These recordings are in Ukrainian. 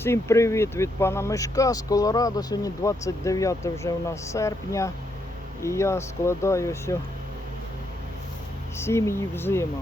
Всім привіт від пана Мишка з Колорадо. Сьогодні 29 вже у нас серпня. І я складаю сьо- сім'ї в зиму.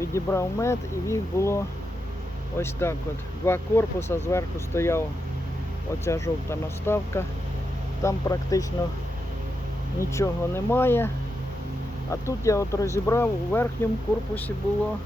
Відібрав мед і їх було ось так от. Два корпуса, зверху стояв оця жовта наставка. Там практично нічого немає. А тут я от розібрав, у верхньому корпусі було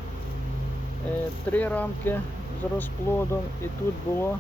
три рамки з розплодом і тут було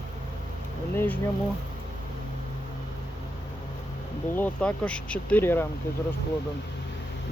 в нижньому було також чотири рамки з розплодом.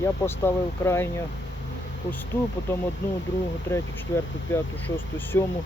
Я поставив крайню пусту, потім одну, другу, третю, четверту, п'яту, шосту, сьому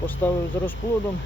поставив з розплодом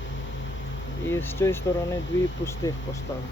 і з цієї сторони дві пустих поставив.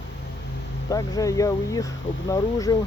Також я їх обнаружив,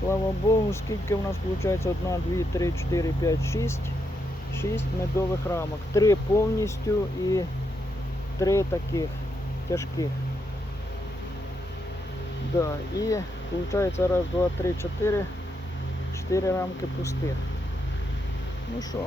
слава Богу, скільки в нас виходить? Одна, дві, три, чотири, п'ять, шість. Шість медових рамок. Три повністю і три таких тяжких. Да, і виходить раз, два, три, чотири. Чотири рамки пустих. Ну що,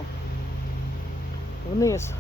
вниз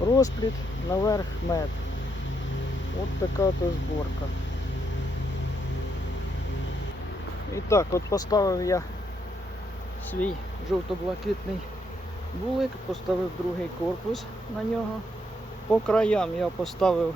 розпліт, наверх мед. От така то зборка. І так, от поставив я свій жовто-блакитний вулик, поставив другий корпус на нього. По краям я поставив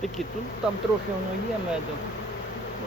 такі, тут там трохи воно є меду,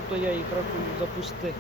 то я їх рахую запусти.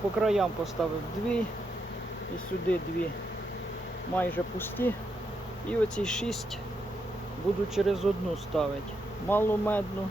По краям поставив дві і сюди дві майже пусті. І оці шість буду через одну ставити. Малу медну,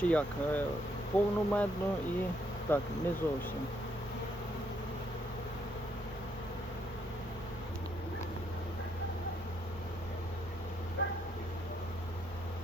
чи як, е, повну медну і так, не зовсім.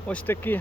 Ось такі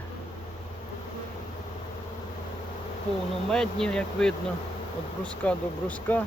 повномедні, як видно, від бруска до бруска,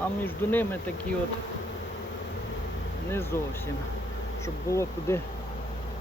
а між ними такі от не зовсім, щоб було куди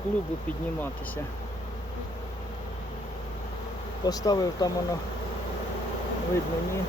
клубу підніматися. Поставив там воно, видно, ні.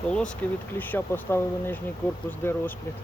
Полоски від кліща поставив у нижній корпус, де розпліт.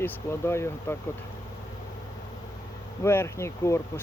І складаю так от верхній корпус.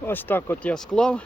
Ось так от я склав.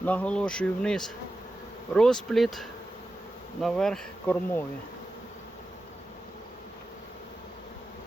Наголошую вниз розпліт, наверх кормові.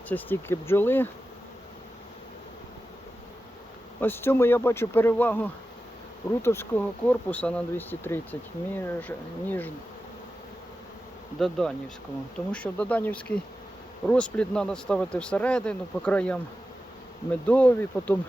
Це стільки бджоли. Ось в цьому я бачу перевагу рутовського корпуса на 230 між, ніж Доданівському. Тому що Доданівський розплід треба ставити всередину, по краям медові, потім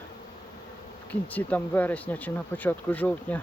в кінці там вересня чи на початку жовтня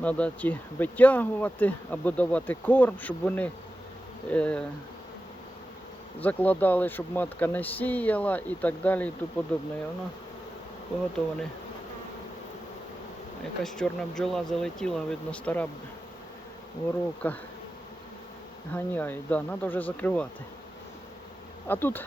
треба ті витягувати або давати корм, щоб вони е, закладали, щоб матка не сіяла і так далі і тому подобне. І воно поготоване. Якась чорна бджола залетіла, видно, стара воровка ганяє, да, треба вже закривати. А тут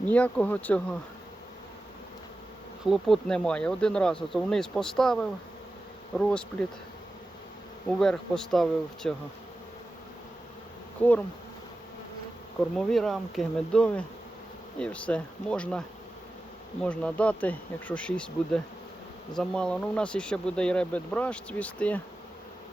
ніякого цього хлопот немає. Один раз ото вниз поставив розпліт, уверх поставив цього корм, кормові рамки, медові і все. Можна, можна дати, якщо 6 буде замало. Ну, у нас ще буде і ребет браш цвісти.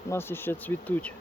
У нас ще цвітуть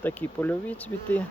такі польові цвіти.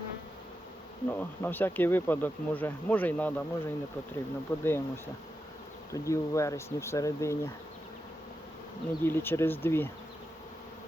Ну, на всякий випадок може, може і треба, може і не потрібно. Подивимося. Тоді у вересні, в середині, неділі через дві.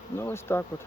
Ну ось так от.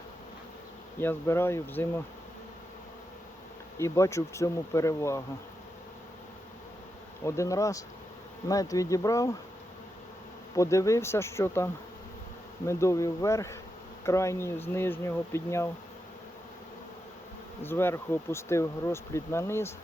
Я збираю взиму і бачу в цьому перевагу. Один раз мед відібрав, подивився, що там медовий вверх, крайній з нижнього підняв. Зверху опустив розплід на низ.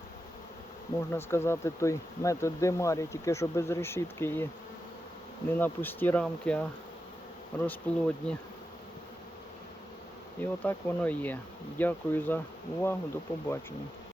Можна сказати, той метод демарі, тільки що без решітки і не на пусті рамки, а розплодні. І отак воно є. Дякую за увагу, до побачення.